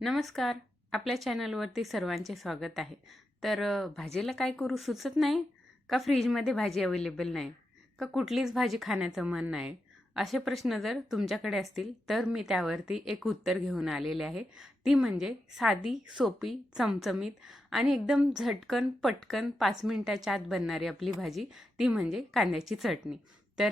नमस्कार. आपल्या चॅनलवरती सर्वांचे स्वागत आहे. तर भाजीला काय करू सुचत नाही? का फ्रीजमध्ये भाजी अवेलेबल नाही? का कुठलीच भाजी खाण्याचं मन नाही? असे प्रश्न जर तुमच्याकडे असतील तर मी त्यावरती एक उत्तर घेऊन आलेले आहे. ती म्हणजे साधी सोपी चमचमीत आणि एकदम झटकन पटकन पाच मिनटाच्या आत बनणारी आपली भाजी ती म्हणजे कांद्याची चटणी. तर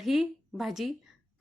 ही भाजी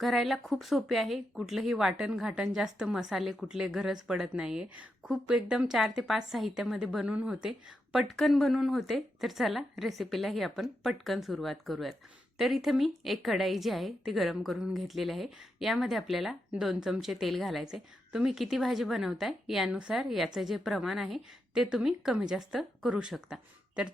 करायला खूप सोपी आहे. कुठलंही वाटण घाटण जास्त मसाले कुठले गरज पडत नाही आहे खूप एकदम चार ते पाच साहित्यामध्ये बनवून होते. पटकन बनवून होते. तर चला रेसिपीलाही आपण पटकन सुरुवात करूयात. तर इथं मी एक कढाई जी आहे ती गरम करून घेतलेली आहे. यामध्ये आपल्याला दोन चमचे तेल घालायचे. तुम्ही किती भाजी बनवताय यानुसार याचं जे प्रमाण आहे ते तुम्ही कमी जास्त करू शकता. तर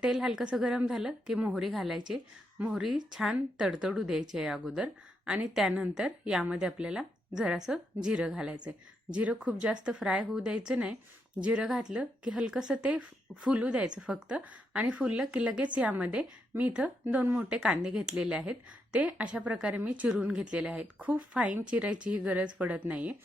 तेल हलकंसं गरम झालं की मोहरी घालायची. मोहरी छान तडतडू द्यायची आहे अगोदर. आणि त्यानंतर यामध्ये आपल्याला जरासं जिरं घालायचं आहे जिरं खूप जास्त फ्राय होऊ द्यायचं नाही. जिरं घातलं की हलकंसं ते फुलू द्यायचं फक्त. आणि फुललं की लगेच यामध्ये मी इथं दोन मोठे कांदे घेतलेले आहेत. ते अशा प्रकारे मी चिरून घेतलेले आहेत. खूप फाईन चिरायचीही गरज पडत नाही आहे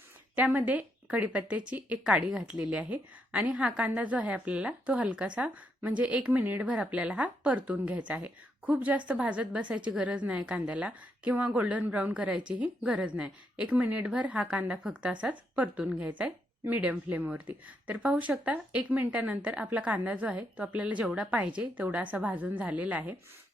त्यामध्ये कढीपत्त्याची एक काडी घातलेली आहे. आणि हा कांदा जो आहे आपल्याला तो हलकासा म्हणजे एक मिनिटभर आपल्याला हा परतून घ्यायचा आहे. खूप जास्त भाजत बसायची गरज नाही कांद्याला किंवा गोल्डन ब्राऊन करायचीही गरज नाही. एक मिनिटभर हा कांदा फक्त असाच परतून घ्यायचा आहे मीडियम फ्लेमवरती तर पाहू शकता एक मिनिटानंतर आपला कांदा जो आहे तो आपल्याला जेवढा पाहिजे तेवढा असा भाजून झालेला आहे.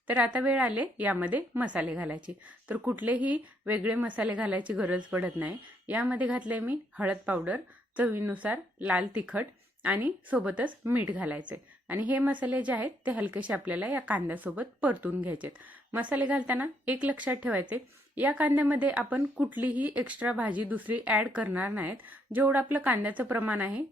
तर आता वेळ आले यामध्ये मसाले घालायचे. तर कुठलेही वेगळे मसाले घालायची गरज पडत नाही. यामध्ये घातले मी हळद पावडर चवीनुसार लाल तिखट आणि सोबतच मीठ घालायचे आणि हे मसाले जे आहेत ते हलकेसे आपल्याला या कांद्यासोबत परतून घ्यायचेत. मसाले घालताना एक लक्षात ठेवायचे या कांद्यामध्ये आपण कुठलीही एक्स्ट्रा भाजी दुसरी ॲड करणार नाहीत. जेवढं आपलं कांद्याचं प्रमाण आहे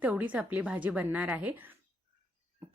तेवढीच आपली भाजी बनणार आहे.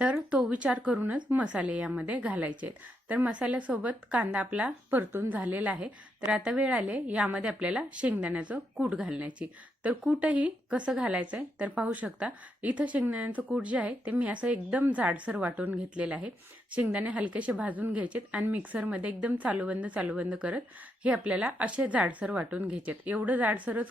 तर तो विचार करूनच मसाले यामध्ये घालायचे आहेत. तर मसाल्यासोबत कांदा आपला परतून झालेला आहे. तर आता वेळ आले यामध्ये आपल्याला शेंगदाण्याचं कूट घालण्याची. तर कूटही कसं घालायचं आहे? तर पाहू शकता इथं शेंगदाण्याचं कूट जे आहे ते मी असं एकदम जाडसर वाटून घेतलेलं आहे. शेंगदाणे हलकेसे भाजून घ्यायचेत आणि मिक्सरमध्ये एकदम चालूबंद चालूबंद करत हे आपल्याला असे जाडसर वाटून घ्यायचेत एवढं जाडसरच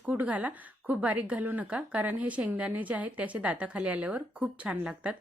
कूट घाला खूप बारीक घालू नका कारण हे शेंगदाणे जे आहेत ते असे दाताखाली आल्यावर खूप छान लागतात.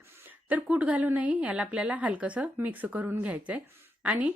तर कूट घालूनही याला आपल्याला हलकंसं मिक्स करून घ्यायचं आहे आणि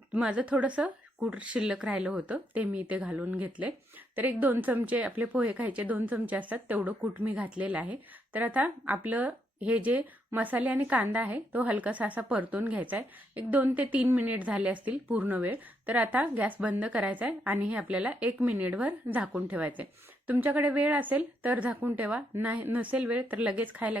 माझं थोडंसं कूट शिल्लक राहिलं होतं ते मी इथे घालून घेतले तर एक दोन चमचे आपले पोहे खायचे दोन चमचे असतात तेवढं कूट मी घातलेलं आहे. तर आता आपलं हे जे मसाले आणि कांदा आहे तो हलकासा असा परतून घ्यायचा आहे एक दोन ते तीन मिनिट झाले असतील पूर्ण वेळ तर आता गॅस बंद करायचा आहे आणि हे आपल्याला एक मिनिटभर झाकून ठेवायचं आहे तुमच्याकडे वेळ असेल तर झाकून ठेवा नाही नसेल वेळ तर लगेच खायला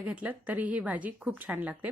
घेतलं तरी ही भाजी खूप छान लागते.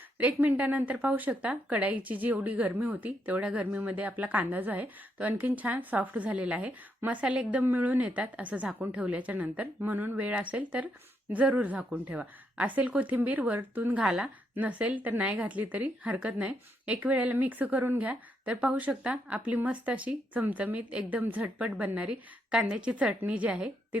एक मिनिटानंतर पाहू शकता कढाईची जी एवढी गरमी होती तेवढ्या गरमीमध्ये आपला कांदा जो आहे तो आणखीन छान सॉफ्ट झालेला आहे. मसाले एकदम मिळून येतात असं झाकून ठेवल्याच्या नंतर म्हणून वेळ असेल तर जरूर झाकून ठेवा. असेल कोथिंबीर वरतून घाला. नसेल तर नाही घातली तरी हरकत नाही. एक वेळेला मिक्स करून घ्या. तर पाहू शकता आपली मस्त अशी चमचमीत एकदम झटपट बनणारी कांद्याची चटणी जी आहे ती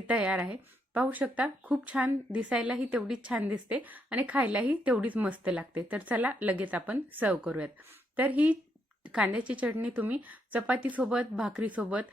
तयार आहे. पाहू शकता खूप छान दिसायलाही तेवढीच छान दिसते आणि खायलाही तेवढीच मस्त लागते. तर चला लगेच आपण सर्व करूयात. तर ही कांद्याची चटणी तुम्ही चपातीसोबत भाकरीसोबत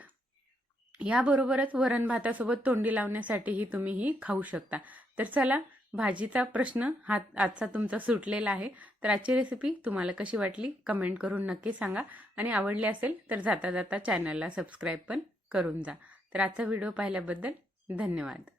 याबरोबरच वरण भातासोबत तोंडी लावण्यासाठीही तुम्ही ही खाऊ शकता. तर चला भाजीचा प्रश्न हा आजचा तुमचा सुटलेला आहे. तर आजची रेसिपी तुम्हाला कशी वाटली? कमेंट करून नक्की सांगा. आणि आवडली असेल तर जाता जाता चॅनलला सबस्क्राईब पण करून जा. तर आजचा व्हिडिओ पाहिल्याबद्दल धन्यवाद.